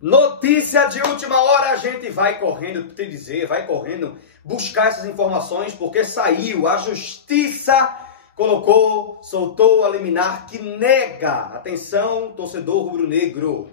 Notícia de última hora, a gente vai correndo te dizer, vai correndo buscar essas informações, porque saiu, a justiça colocou, soltou a liminar que nega, atenção, torcedor rubro-negro,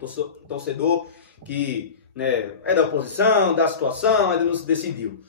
torcedor que né, é da oposição, da situação, ainda não se decidiu.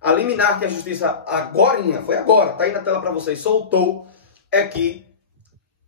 A liminar que a justiça agora, foi agora, tá aí na tela para vocês, soltou, é que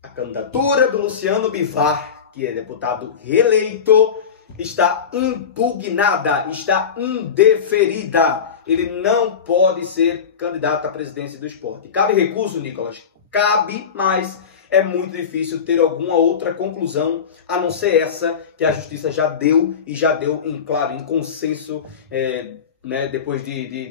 a candidatura do Luciano Bivar, que é deputado reeleito, está impugnada, está indeferida. Ele não pode ser candidato à presidência do esporte. Cabe recurso, Nicolas? Cabe, mas é muito difícil ter alguma outra conclusão a não ser essa que a justiça já deu e já deu em claro, em consenso, é, né, depois de, de,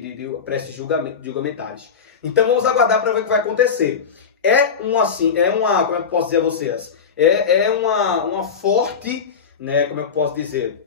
de, de prestes julgamentários. Então vamos aguardar para ver o que vai acontecer. É um assim, é uma, como é eu posso dizer a vocês? É, é uma, uma forte né, como é eu posso dizer?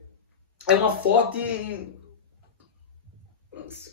É uma forte.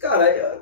Cara, é,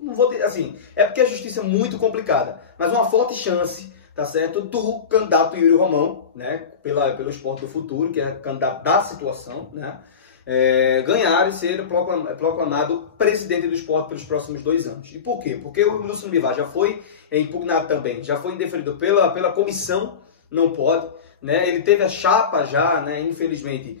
não vou dizer assim, é porque a justiça é muito complicada, mas uma forte chance, tá certo, do candidato Yuri Romão, né, pela, pelo Esporte do Futuro, que é candidato da situação, né, é, ganhar e ser proclamado presidente do esporte pelos próximos dois anos. E por quê? Porque o Lúcio Bivar já foi impugnado também, já foi indeferido pela, pela comissão, não pode né? Ele teve a chapa já, né? Infelizmente,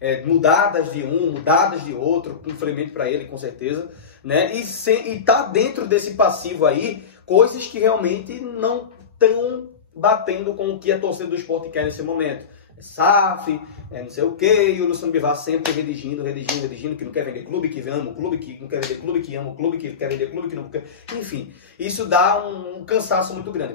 é, mudadas de um, mudadas de outro, infelizmente para ele, com certeza, né? E, sem, e tá dentro desse passivo aí coisas que realmente não estão batendo com o que a torcida do esporte quer nesse momento. É SAF, é não sei o que, e o Luciano Bivar sempre redigindo, redigindo, redigindo, que não quer vender clube, que ama o clube, que não quer vender clube, que ama o clube, que quer vender clube, que não quer. Enfim, isso dá um, um cansaço muito grande.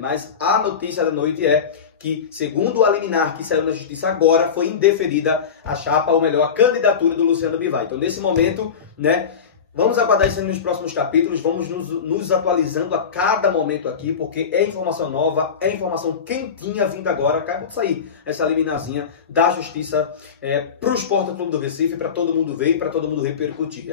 Mas a notícia da noite é que, segundo a liminar que saiu na justiça agora, foi indeferida a chapa, ou melhor, a candidatura do Luciano Bivar. Então, nesse momento, né, vamos aguardar isso nos próximos capítulos, vamos nos, nos, atualizando a cada momento aqui, porque é informação nova, é informação quentinha vindo agora, acabou de sair essa liminarzinha da justiça é, para o Esporte Clube do Recife, para todo mundo ver e para todo mundo repercutir.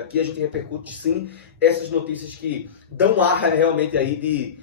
Aqui a gente repercute sim essas notícias que dão ar realmente aí de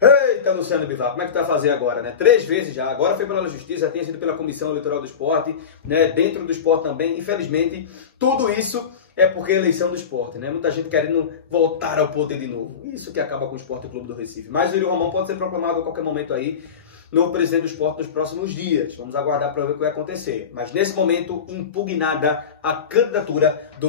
Eita, Luciano Bivar, como é que tu vai fazer agora, né? Três vezes já, agora foi pela Justiça, tinha sido pela Comissão Eleitoral do Esporte, né? Dentro do esporte também, infelizmente, tudo isso é porque é eleição do esporte, né? Muita gente querendo voltar ao poder de novo. Isso que acaba com o Esporte Clube do Recife. Mas o Yuri Romão pode ser proclamado a qualquer momento aí novo presidente do esporte nos próximos dias. Vamos aguardar para ver o que vai acontecer. Mas nesse momento, impugnada a candidatura do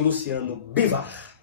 Luciano Bivar.